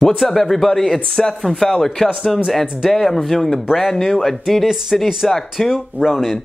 What's up everybody, it's Seth from Fowler Customs and today I'm reviewing the brand new Adidas City Sock 2 Ronin.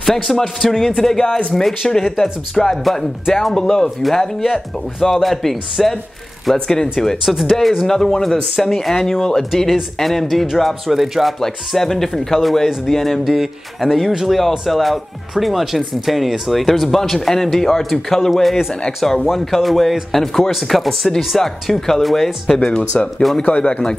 Thanks so much for tuning in today guys. Make sure to hit that subscribe button down below if you haven't yet, but with all that being said, let's get into it. So today is another one of those semi-annual Adidas NMD drops where they drop like seven different colorways of the NMD and they usually all sell out pretty much instantaneously. There's a bunch of NMD R2 colorways and XR1 colorways and of course a couple City Sock 2 colorways. Hey baby, what's up? Yo, let me call you back in like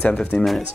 10-15 minutes.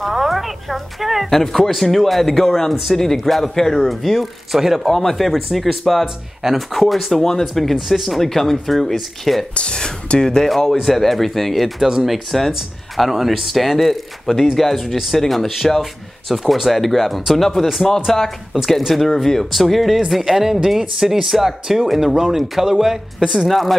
Alright, sounds good. And of course, you knew I had to go around the city to grab a pair to review, so I hit up all my favorite sneaker spots, and of course, the one that's been consistently coming through is Kith. Dude, they always have everything. It doesn't make sense. I don't understand it, but these guys are just sitting on the shelf, so of course I had to grab them. So enough with the small talk, let's get into the review. So here it is, the NMD City Sock 2 in the Ronin colorway. This is not my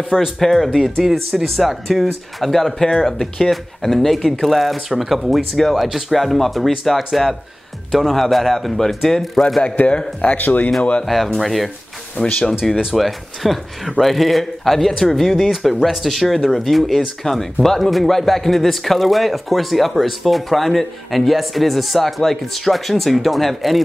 first pair of the Adidas City Sock 2s. I've got a pair of the Kith and the Naked collabs from a couple weeks ago. I just grabbed them off the Restocks app. Don't know how that happened, but it did. Right back there. Actually, you know what? I have them right here. Let me show them to you this way. right here. I've yet to review these, but rest assured the review is coming. But moving right back into this colorway, of course the upper is full prime knit, and yes, it is a sock-like construction, so you don't have any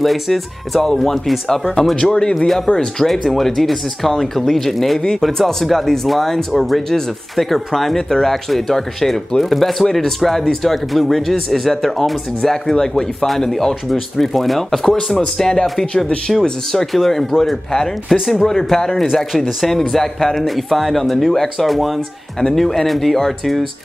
laces. It's all a one-piece upper. A majority of the upper is draped in what Adidas is calling collegiate navy, but it's also got these lines or ridges of thicker prime knit that are actually a darker shade of blue. The best way to describe these darker blue ridges is that they're almost exactly like what you find on the Ultra Boost 3.0. Of course, the most standout feature of the shoe is a circular embroidered pattern. This embroidered pattern is actually the same exact pattern that you find on the new XR1s and the new NMD R2s,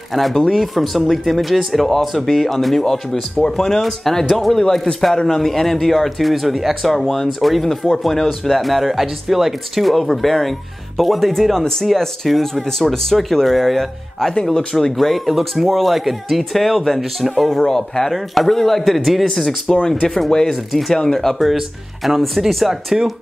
and I believe from some leaked images, it'll also be on the new Ultra Boost 4.0s. And I don't really like this pattern on the NMD R2s or the XR1s or even the 4.0s for that matter. I just feel like it's too overbearing. But what they did on the CS2s with this sort of circular area, I think it looks really great. It looks more like a detail than just an overall pattern. I really like that Adidas is exploring different ways of detailing their uppers, and on the City Sock 2,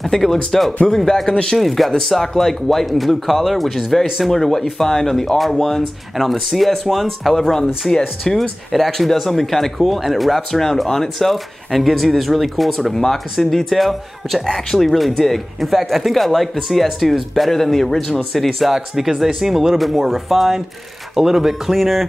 I think it looks dope. Moving back on the shoe, you've got the sock-like white and blue collar, which is very similar to what you find on the R1s and on the CS ones. However, on the CS2s, it actually does something kind of cool and it wraps around on itself and gives you this really cool sort of moccasin detail, which I actually really dig. In fact, I think I like the CS2s better than the original City socks because they seem a little bit more refined, a little bit cleaner,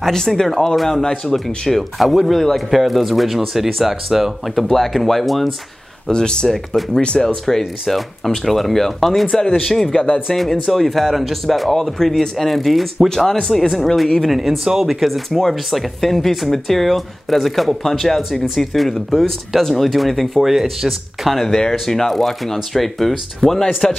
I just think they're an all-around nicer looking shoe. I would really like a pair of those original City socks though, like the black and white ones. Those are sick, but resale is crazy, so I'm just gonna let them go. On the inside of the shoe, you've got that same insole you've had on just about all the previous NMDs, which honestly isn't really even an insole because it's more of just like a thin piece of material that has a couple punch outs so you can see through to the boost. Doesn't really do anything for you, it's just kind of there so you're not walking on straight boost. One nice touch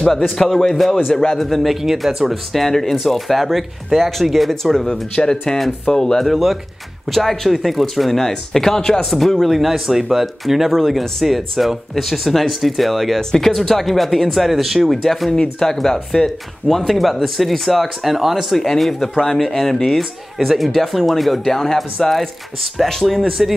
about this colorway though is that rather than making it that sort of standard insole fabric, they actually gave it sort of a vegeta tan faux leather look, which I actually think looks really nice. It contrasts the blue really nicely, but you're never really gonna see it, so it's just a nice detail, I guess. Because we're talking about the inside of the shoe, we definitely need to talk about fit. One thing about the City Socks, and honestly any of the Prime Knit NMDs, is that you definitely wanna go down half a size, especially in the City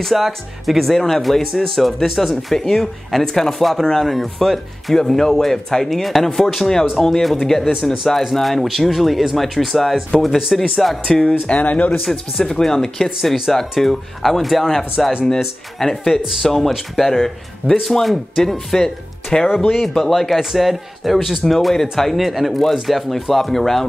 Socks, because they don't have laces, so if this doesn't fit you, and it's kind of flopping around on your foot, you have no way of tightening it. And unfortunately, I was only able to get this in a size 9, which usually is my true size, but with the City Sock 2s, and I noticed it specifically on the Kith City Sock too. I went down half a size in this and it fits so much better. This one didn't fit terribly, but like I said, there was just no way to tighten it and it was definitely flopping around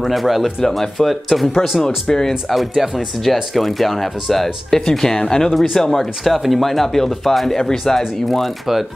whenever I lifted up my foot. So from personal experience, I would definitely suggest going down half a size, if you can. I know the resale market's tough and you might not be able to find every size that you want, but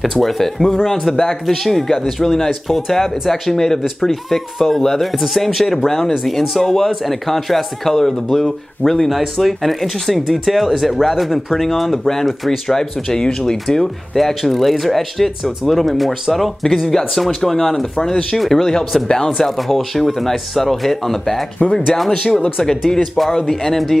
it's worth it. Moving around to the back of the shoe, you've got this really nice pull tab. It's actually made of this pretty thick faux leather. It's the same shade of brown as the insole was, and it contrasts the color of the blue really nicely. And an interesting detail is that rather than printing on the brand with three stripes, which I usually do, they actually laser etched it, so it's a little bit more subtle. Because you've got so much going on in the front of the shoe, it really helps to balance out the whole shoe with a nice subtle hit on the back. Moving down the shoe, it looks like Adidas borrowed the NMD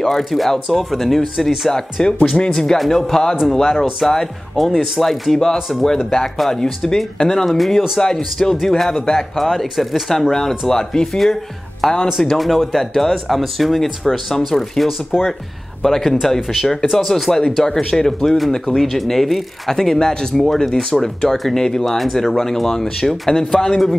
R2 outsole for the new City Sock 2, which means you've got no pods on the lateral side, only a slight deboss of where the back pod used used to be. And then on the medial side, you still do have a back pod, except this time around it's a lot beefier. I honestly don't know what that does. I'm assuming it's for some sort of heel support but I couldn't tell you for sure. It's also a slightly darker shade of blue than the collegiate navy. I think it matches more to these sort of darker navy lines that are running along the shoe. And then finally moving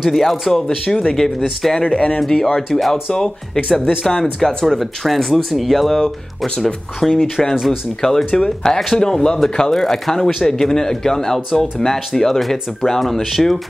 to the outsole of the shoe, they gave it this standard NMD R2 outsole, except this time it's got sort of a translucent yellow or sort of creamy translucent color to it. I actually don't love the color. I kind of wish they had given it a gum outsole to match the other hits of brown on the shoe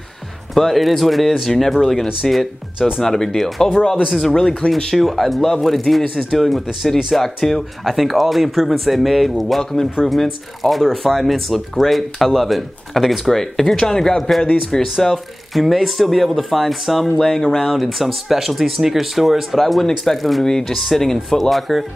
but it is what it is. You're never really gonna see it, so it's not a big deal. Overall, this is a really clean shoe. I love what Adidas is doing with the City Sock 2. I think all the improvements they made were welcome improvements. All the refinements look great. I love it. I think it's great. If you're trying to grab a pair of these for yourself, you may still be able to find some laying around in some specialty sneaker stores, but I wouldn't expect them to be just sitting in Foot Locker.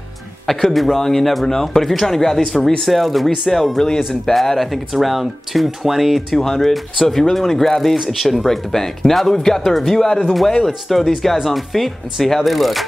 I could be wrong, you never know. But if you're trying to grab these for resale, the resale really isn't bad. I think it's around 220, 200. So if you really want to grab these, it shouldn't break the bank. Now that we've got the review out of the way, let's throw these guys on feet and see how they look.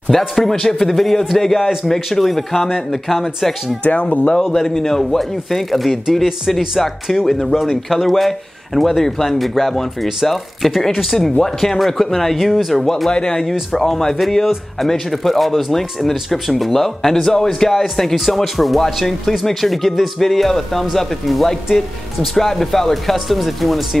That's pretty much it for the video today, guys. Make sure to leave a comment in the comment section down below letting me know what you think of the Adidas City Sock 2 in the Ronin colorway and whether you're planning to grab one for yourself. If you're interested in what camera equipment I use or what lighting I use for all my videos, I made sure to put all those links in the description below. And as always, guys, thank you so much for watching. Please make sure to give this video a thumbs up if you liked it. Subscribe to Fowler Customs if you want to see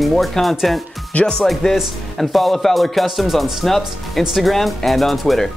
more content just like this, and follow Fowler Customs on Snupps, Instagram, and on Twitter.